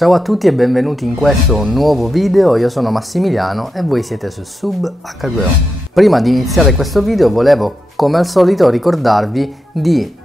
Ciao a tutti e benvenuti in questo nuovo video, io sono Massimiliano e voi siete su Sub H2O. Prima di iniziare questo video volevo come al solito ricordarvi di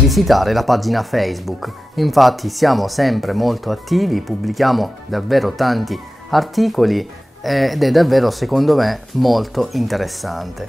visitare la pagina Facebook, infatti siamo sempre molto attivi, pubblichiamo davvero tanti articoli ed è davvero secondo me molto interessante.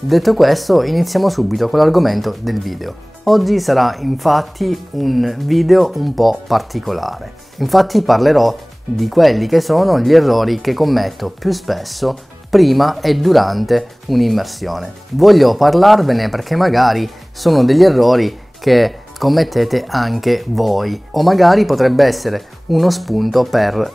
Detto questo iniziamo subito con l'argomento del video. Oggi sarà infatti un video un po' particolare. Infatti parlerò di quelli che sono gli errori che commetto più spesso prima e durante un'immersione. Voglio parlarvene perché magari sono degli errori che commettete anche voi o magari potrebbe essere uno spunto per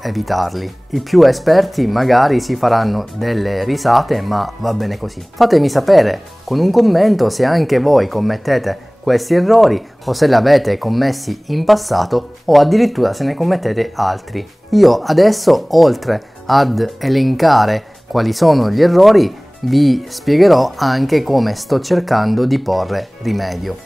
evitarli. I più esperti magari si faranno delle risate ma va bene così. Fatemi sapere con un commento se anche voi commettete questi errori o se li avete commessi in passato o addirittura se ne commettete altri. Io adesso oltre ad elencare quali sono gli errori vi spiegherò anche come sto cercando di porre rimedio.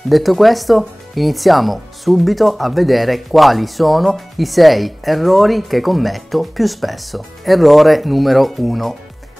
Detto questo iniziamo subito a vedere quali sono i 6 errori che commetto più spesso. Errore numero 1.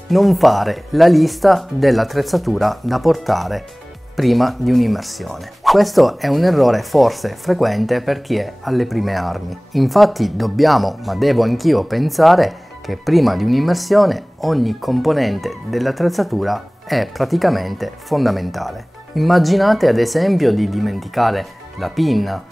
Non fare la lista dell'attrezzatura da portare prima di un'immersione. Questo è un errore forse frequente per chi è alle prime armi. Infatti dobbiamo, ma devo anch'io pensare, che prima di un'immersione ogni componente dell'attrezzatura è praticamente fondamentale. Immaginate ad esempio di dimenticare la pinna,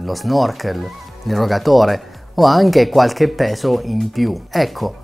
lo snorkel, l'erogatore o anche qualche peso in più. Ecco,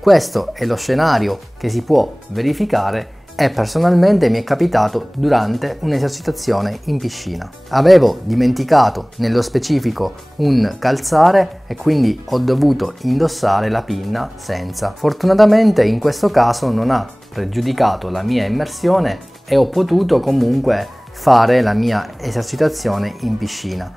questo è lo scenario che si può verificare e personalmente mi è capitato durante un'esercitazione in piscina. Avevo dimenticato nello specifico un calzare e quindi ho dovuto indossare la pinna senza. Fortunatamente in questo caso non ha pregiudicato la mia immersione e ho potuto comunque fare la mia esercitazione in piscina.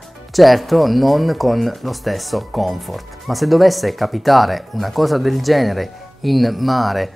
Certo non con lo stesso comfort, ma se dovesse capitare una cosa del genere in mare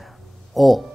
o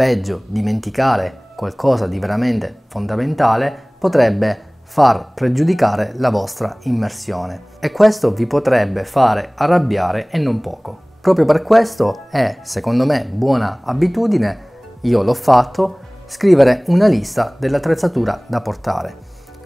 peggio dimenticare qualcosa di veramente fondamentale potrebbe far pregiudicare la vostra immersione e questo vi potrebbe fare arrabbiare e non poco. Proprio per questo è, secondo me, buona abitudine, io l'ho fatto, scrivere una lista dell'attrezzatura da portare.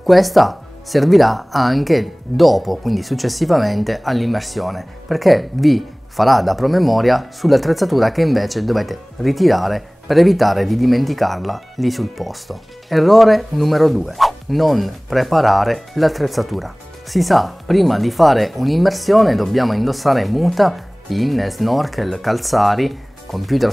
Questa servirà anche dopo, quindi successivamente all'immersione, perché vi farà da promemoria sull'attrezzatura che invece dovete ritirare per evitare di dimenticarla lì sul posto. Errore numero 2. Non preparare l'attrezzatura. Si sa, prima di fare un'immersione dobbiamo indossare muta, pinne, snorkel, calzari, computer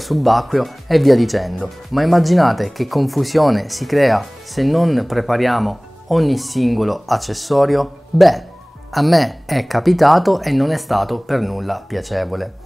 subacqueo e via dicendo. Ma immaginate che confusione si crea se non prepariamo ogni singolo accessorio? Beh, a me è capitato e non è stato per nulla piacevole.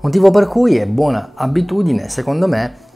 Motivo per cui è buona abitudine, secondo me,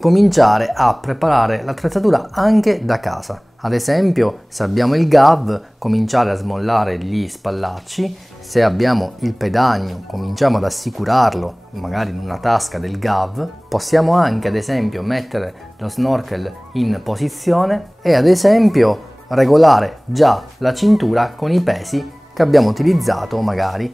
cominciare a preparare l'attrezzatura anche da casa. Ad esempio, se abbiamo il GAV, cominciare a smollare gli spallacci, se abbiamo il pedagno, cominciamo ad assicurarlo magari in una tasca del GAV, possiamo anche ad esempio mettere lo snorkel in posizione e ad esempio regolare già la cintura con i pesi che abbiamo utilizzato magari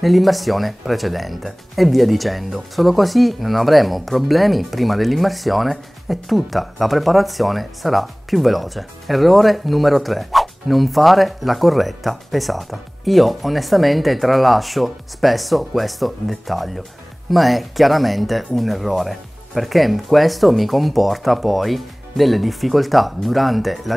nell'immersione precedente e via dicendo. Solo così non avremo problemi prima dell'immersione e tutta la preparazione sarà più veloce. Errore numero 3. Non fare la corretta pesata. Io onestamente tralascio spesso questo dettaglio, ma è chiaramente un errore, perché questo mi comporta poi delle difficoltà durante la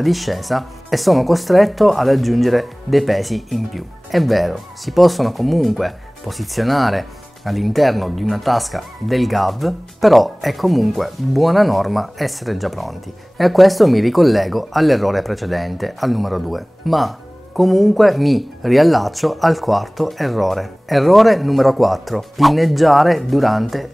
discesa e sono costretto ad aggiungere dei pesi in più. È vero, si possono comunque posizionare all'interno di una tasca del GAV, però è comunque buona norma essere già pronti. E a questo mi ricollego all'errore precedente, al numero 2. Ma comunque mi riallaccio al quarto errore. Errore numero 4. Pinneggiare durante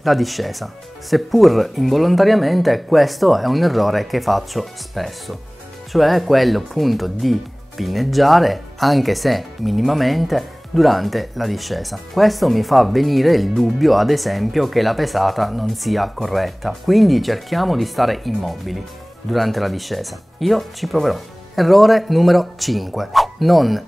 la discesa. Seppur involontariamente questo è un errore che faccio spesso, cioè quello appunto di pinneggiare, anche se minimamente, durante la discesa. Questo mi fa venire il dubbio, ad esempio, che la pesata non sia corretta. Quindi cerchiamo di stare immobili durante la discesa. Io ci proverò. Errore numero 5. non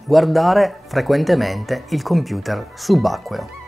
guardare frequentemente il computer subacqueo.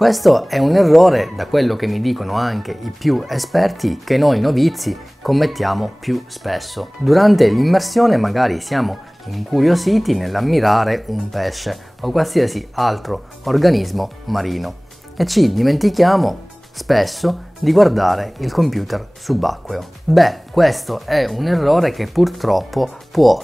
Questo è un errore, da quello che mi dicono anche i più esperti, che noi novizi commettiamo più spesso. Durante l'immersione magari siamo incuriositi nell'ammirare un pesce o qualsiasi altro organismo marino e ci dimentichiamo spesso di guardare il computer subacqueo. Beh, questo è un errore che purtroppo può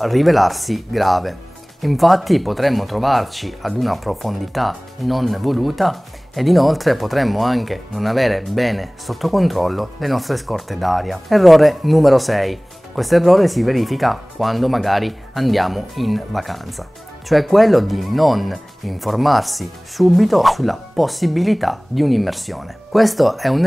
rivelarsi grave. Infatti potremmo trovarci ad una profondità non voluta ed inoltre potremmo anche non avere bene sotto controllo le nostre scorte d'aria. Errore numero 6. Questo errore si verifica quando magari andiamo in vacanza, cioè quello di non informarsi subito sulla possibilità di un'immersione. Questo è un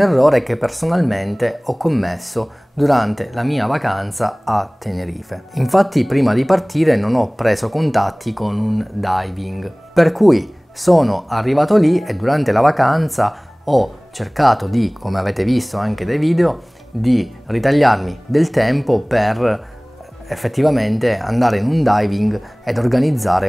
errore che personalmente ho commesso durante la mia vacanza a Tenerife. Infatti prima di partire non ho preso contatti con un diving, per cui sono arrivato lì e durante la vacanza ho cercato di, come avete visto anche dai video, di ritagliarmi del tempo per effettivamente andare in un diving ed organizzare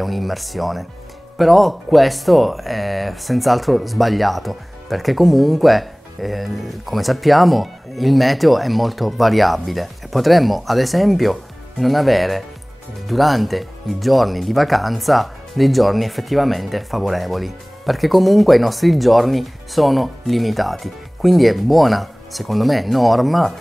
un'immersione. Però questo è senz'altro sbagliato perché comunque eh, come sappiamo il meteo è molto variabile. E potremmo ad esempio non avere eh, durante i giorni di vacanza dei giorni effettivamente favorevoli, perché comunque i nostri giorni sono limitati, quindi è buona, secondo me, norma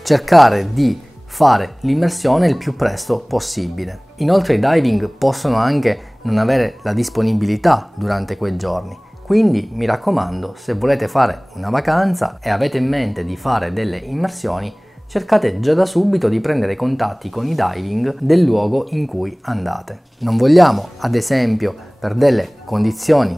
cercare di fare l'immersione il più presto possibile. Inoltre i diving possono anche non avere la disponibilità durante quei giorni, quindi mi raccomando, se volete fare una vacanza e avete in mente di fare delle immersioni, cercate già da subito di prendere contatti con i diving del luogo in cui andate. Non vogliamo, ad esempio, per delle condizioni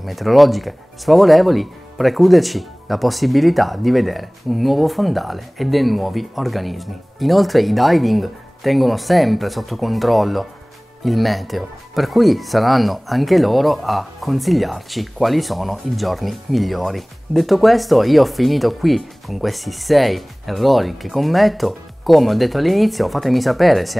meteorologiche sfavorevoli, precluderci la possibilità di vedere un nuovo fondale e dei nuovi organismi. Inoltre i diving tengono sempre sotto controllo il meteo, per cui saranno anche loro a consigliarci quali sono i giorni migliori. Detto questo, io ho finito qui con questi 6 errori che commetto. Come ho detto all'inizio, fatemi sapere se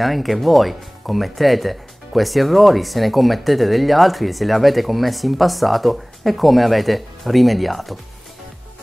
anche voi commettete questi errori, se ne commettete degli altri, se li avete commessi in passato e come avete rimediato.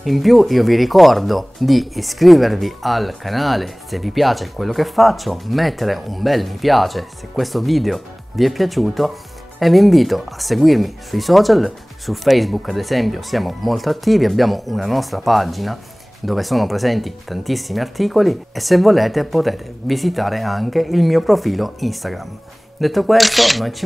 In più io vi ricordo di iscrivervi al canale se vi piace quello che faccio, mettere un bel mi piace se questo video vi è piaciuto e vi invito a seguirmi sui social, su Facebook ad esempio siamo molto attivi, abbiamo una nostra pagina dove sono presenti tantissimi articoli e se volete potete visitare anche il mio profilo Instagram. Detto questo noi ci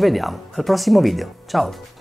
vediamo al prossimo video, ciao!